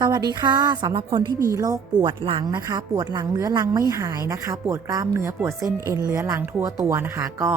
สวัสดีค่ะสำหรับคนที่มีโรคปวดหลังนะคะ ปวดหลังเรื้อรังไม่หายนะคะ ปวดกล้ามเนื้อปวดเส้นเอ็นเรื้อรังทั่วตัวนะคะ ก็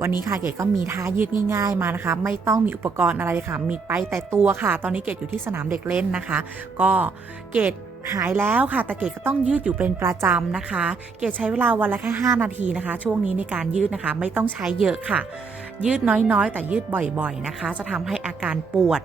วันนี้ค่ะเกดก็มีท่ายืดง่ายๆมานะคะ ไม่ต้องมีอุปกรณ์อะไรเลยค่ะ มีไปแต่ตัวค่ะ ตอนนี้เกดอยู่ที่สนามเด็กเล่นนะคะ ก็เกดหายแล้วค่ะ แต่เกดก็ต้องยืดอยู่เป็นประจำนะคะ เกดใช้เวลาวันละแค่ 5 นาทีนะคะ ช่วงนี้ในการยืดนะคะ ไม่ต้องใช้เยอะค่ะ ยืดน้อยๆ แต่ยืดบ่อยๆนะคะ จะทำให้อาการปวด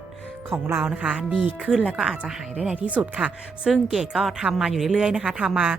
ของเรานะคะ ดีขึ้นแล้วก็อาจจะหายได้ในที่สุดค่ะ ซึ่งเกดก็ทำมาอยู่เรื่อยๆนะคะทำมา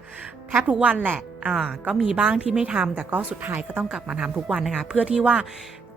แทบทุกวันแหละอ่าก็มีบ้างที่ไม่ทำแต่ก็สุดท้ายก็ต้องกลับมาทำทุกวันนะคะ เพื่อที่ว่า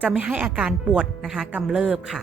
จะไม่ให้อาการปวดนะคะกำเริบค่ะ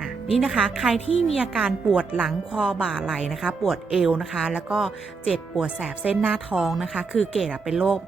อะนี่นะคะ ใครที่มีอาการปวดหลังคอบ่าไหล่นะคะ ปวดเอวนะคะ แล้วก็เจ็บปวดแสบเส้นหน้าท้องนะคะ คือเกดเป็นโรค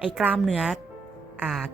ไอ้กล้ามเนื้อ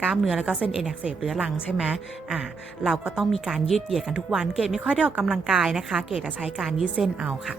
กล้ามเนื้อแล้วก็เส้นเอ็นอักเสบเรื้อรังใช่ไหมอ่าเราก็ต้องมีการยืดเหยียดกันทุกวัน เกดไม่ค่อยได้ออกกำลังกายนะคะ เกดจะใช้การยืดเส้นเอาค่ะ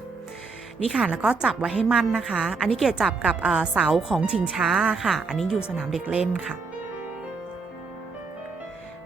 นี่ค่ะแล้วก็จับไว้ให้มั่นนะคะ อันนี้เกดจับกับเสาของชิงช้าค่ะ อันนี้อยู่สนามเด็กเล่นค่ะ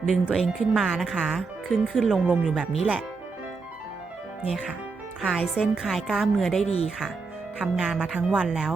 ดึงตัวเองขึ้นมานะคะ ขึ้นขึ้นลงลงอยู่แบบนี้แหละ เนี่ยค่ะ คลายเส้นคลายกล้ามเนื้อได้ดีค่ะทำงานมาทั้งวันแล้ว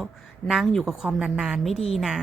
นั่งอยู่กับคอมนานๆไม่ดีนะ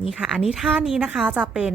นี่ค่ะ อันนี้ท่านี้นะคะจะเป็น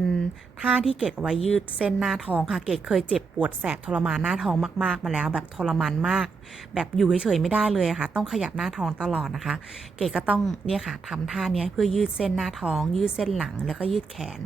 ท่าที่เกดไว้ยืดเส้นหน้าท้องค่ะ เกดเคยเจ็บปวดแสบทรมานหน้าท้องมากๆมาแล้ว แบบทรมานมาก แบบอยู่เฉยๆไม่ได้เลยะค่ะ ต้องขยับหน้าท้องตลอดนะคะ เกดก็ต้องเนี่ยค่ะทำท่านี้เพื่อยืดเส้นหน้าท้อง ยืดเส้นหลัง แล้วก็ยืดแขน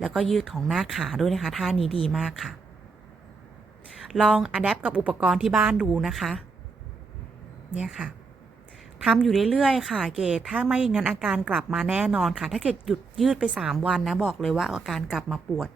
แล้วก็ยืดของหน้าขาด้วยนะคะ ท่านี้ดีมากค่ะ ลองอัดแอปกับอุปกรณ์ที่บ้านดูนะคะ เนี่ยค่ะ ทำอยู่เรื่อยๆ ค่ะ เกดถ้าไม่อย่างนั้นอาการกลับมาแน่นอนค่ะ ถ้าเกดหยุดยืดไป 3 วันนะบอกเลยว่าอาการกลับมาปวด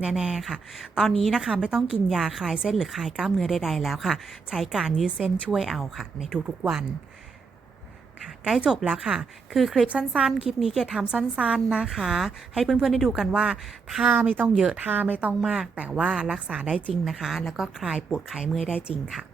แน่ๆค่ะ ตอนนี้นะคะไม่ต้องกินยาคลายเส้นหรือคลายกล้ามเนื้อใดๆแล้วค่ะ ใช้การยืดเส้นช่วยเอาค่ะ ในทุกๆวันค่ะใกล้จบแล้วค่ะ คือคลิปสั้นๆ คลิปนี้เกดทำสั้นๆนะคะ ให้เพื่อนๆได้ดูกันว่าท่าไม่ต้องเยอะท่าไม่ต้องมาก แต่ว่ารักษาได้จริงนะคะ แล้วก็คลายปวดคลายเมื่อยได้จริงค่ะ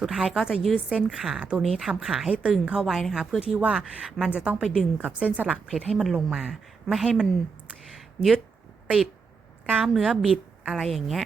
สุดท้ายก็จะยืดเส้นขาตัวนี้ทำขาให้ตึงเข้าไว้นะคะ เพื่อที่ว่ามันจะต้องไปดึงกับเส้นสลักเพชรให้มันลงมา ไม่ให้มันยึดติดกล้ามเนื้อบิดอะไรอย่างเงี้ย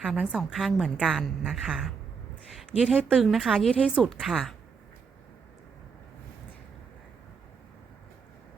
ทำทั้งสองข้างเหมือนกันนะคะ ยืดให้ตึงนะคะ ยืดให้สุดค่ะ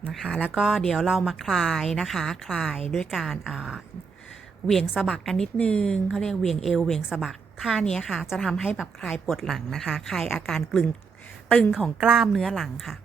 นะคะแล้วก็เดี๋ยวเรามาคลายนะคะคลายด้วยการอ่าเหวี่ยงสะบักกันนิดนึงเขาเรียกเหวี่ยงเอวเหวี่ยงสะบัก ท่านี้ค่ะ จะทำให้แบบคลายปวดหลังนะคะ คลายอาการกลึงตึงของกล้ามเนื้อหลังค่ะ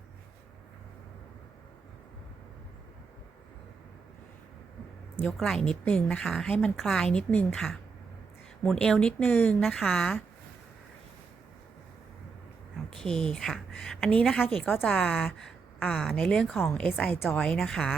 ยกไหล่นิดนึงนะคะ ให้มันคลายนิดนึงค่ะ หมุนเอวนิดนึงนะคะโอเคค่ะ อันนี้นะคะเก๋ก็จะในเรื่องของ SI joint นะคะ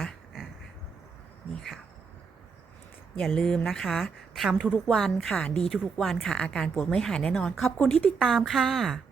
นี่ค่ะ อย่าลืมนะคะทำทุกๆวันค่ะ ดีทุกๆวันค่ะ อาการปวดไม่หายแน่นอน ขอบคุณที่ติดตามค่ะ